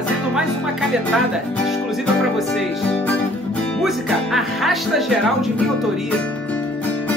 trazendo mais uma canetada exclusiva para vocês. Música Arrasta Geral de minha autoria.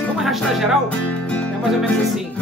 Vamos arrastar geral? É mais ou menos assim.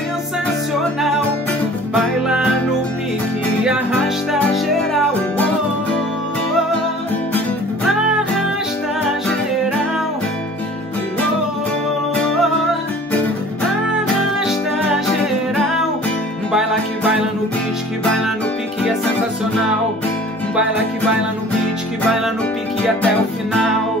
Baila que baila no beat, que baila no pique até o final.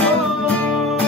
Oh,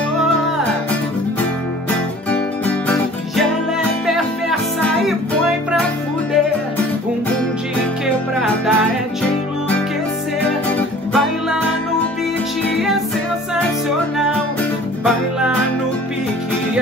e ela é perversa e põe pra fuder. Bumbum de quebrada é de enlouquecer. Baila no beat é sensacional. Baila no pique e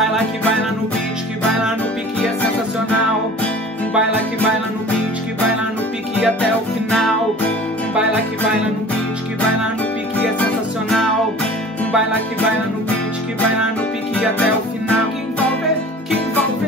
baila que baila no beat, que baila no pique é sensacional. Um baila que baila no beat, que baila no pique até o final. Um baila que baila no beat, que baila no pique é sensacional. Um baila que baila no beat, que baila no pique até o final. Que envolve, que envolve.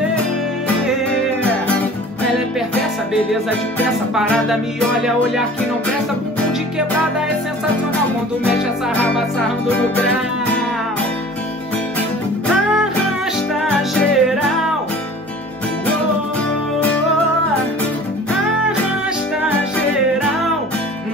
Ela é perversa, beleza de peça, parada me olha, olhar que não presta, bumbum de quebrada é sensacional quando mexe essa raba sarrando no grau.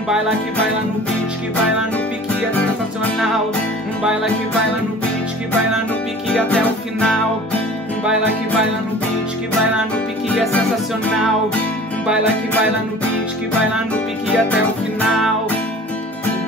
baila que baila no beat, que baila no pique, é sensacional. Um baila que baila no beat, que baila no pique até o final. Um baila que baila no beat, que baila no pique, é sensacional. Um baila que baila no beat, que baila no pique até o final.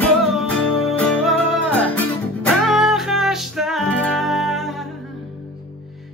Oh, arrastar,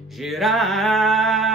girar.